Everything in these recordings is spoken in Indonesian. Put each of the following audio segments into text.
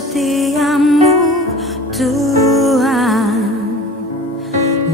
setiamu Tuhan.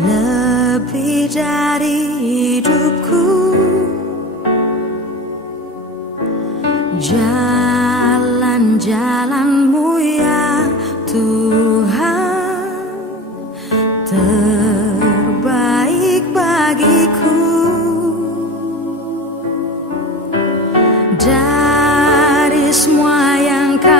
Lebih dari hidupku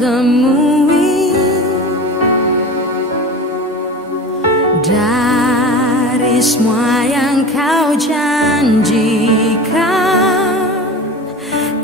temui Dari semua yang kau janjikan.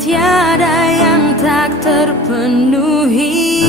Tiada yang tak terpenuhi.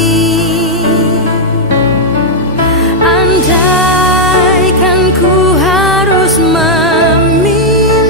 Andaikan ku harus memilih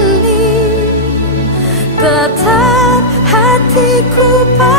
Tetap hatiku padamu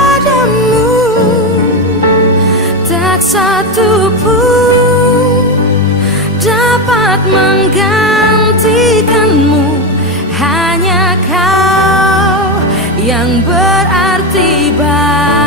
Tak satu pun dapat menggantikanmu. Hanya kau yang berarti bagiku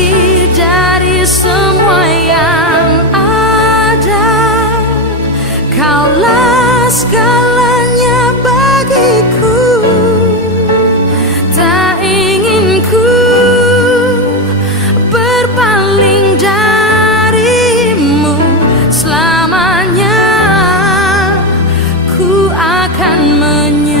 akan menyentuh